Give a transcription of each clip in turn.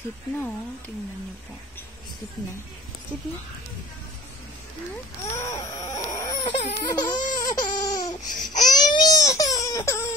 Sleep na, oh. Tingnan niyo po. Sleep na. Sleep na.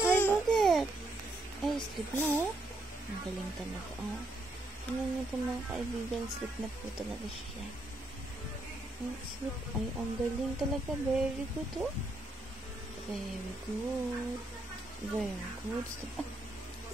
Ay, bakit? Ay, sleep na, oh. Ang galing talaga, oh. Tingnan niyo po mga kaibigan, sleep na po talaga siya. Ay, sleep. Ay, ang galing talaga. Very good, oh. Very good. Very good. Sleep.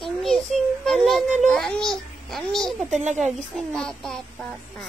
Ah, gising pala na, lo. Mami, mami. Ano ba talaga? Gising na.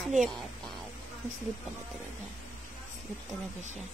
Sleep. Sleep pala talaga. Sleep talaga siya.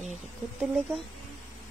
Very good talaga.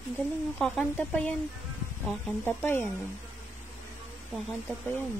Ang galing, kakanta pa yan. Kakanta pa yan. Kakanta pa yan.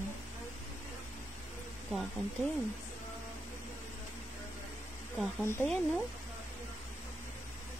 Kakanta yan. Kakanta yan, no?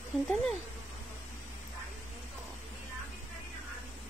Kanta na.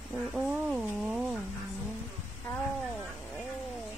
Oo. oo, oo. Oh, oh.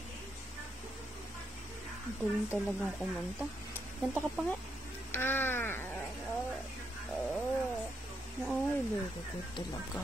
Ang galing talagang kumanta. Kanta ka pa nga. Ah, oh, oh. Ay, very good talaga.